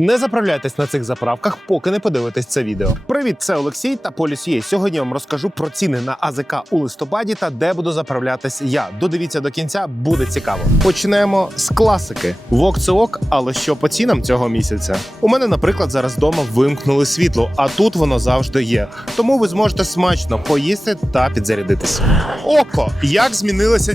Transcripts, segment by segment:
Не заправляйтесь на цих заправках, поки не подивитесь це відео. Привіт, це Олексій та Поліс Є. Сьогодні я вам розкажу про ціни на АЗК у листопаді та де буду заправлятись я. Додивіться до кінця, буде цікаво. Почнемо з класики. Вок це ок, але що по цінам цього місяця? У мене, наприклад, зараз вдома вимкнули світло, а тут воно завжди є. Тому ви зможете смачно поїсти та підзарядитись. Око, як змінилися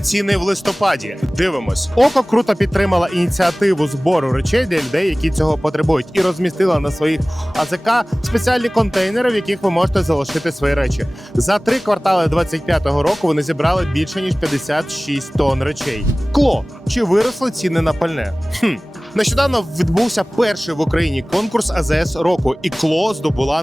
ціни в листопаді? Дивимось. Око круто підтримала ініціативу збору речей для людей, які цього потребують, і розмістила на своїх АЗК спеціальні контейнери, в яких ви можете залишити свої речі. За три квартали 25-го року вони зібрали більше ніж 56 тонн речей. Кло, чи виросли ціни на пальне? Хм. Нещодавно відбувся перший в Україні конкурс АЗС року, і Кло здобула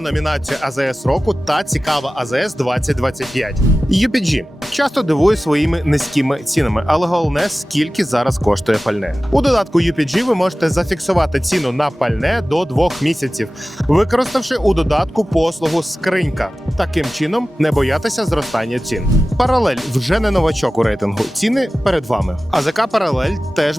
номінацію АЗС року та цікава АЗС 2025. UPG часто дивує своїми низькими цінами, але головне, скільки зараз коштує пальне. У додатку UPG ви можете зафіксувати ціну на пальне до двох місяців, використавши у додатку послугу скринька. Таким чином не боятися зростання цін. Паралель вже не новачок у рейтингу. Ціни перед вами. АЗК Паралель теж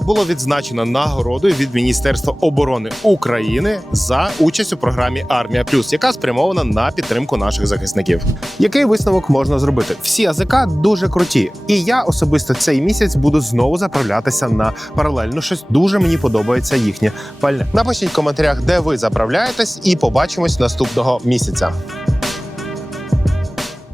було відзначено нагородою від Міністерства оборони України за участь у програмі Армія Плюс, яка спрямована на підтримку наших захисників. Який висновок можна зробити? Всі АЗК дуже круті, і я особисто цей місяць буду знову заправлятися на паралель. Ну щось дуже мені подобається їхнє пальне. Напишіть в коментарях, де ви заправляєтесь, і побачимось наступного місяця.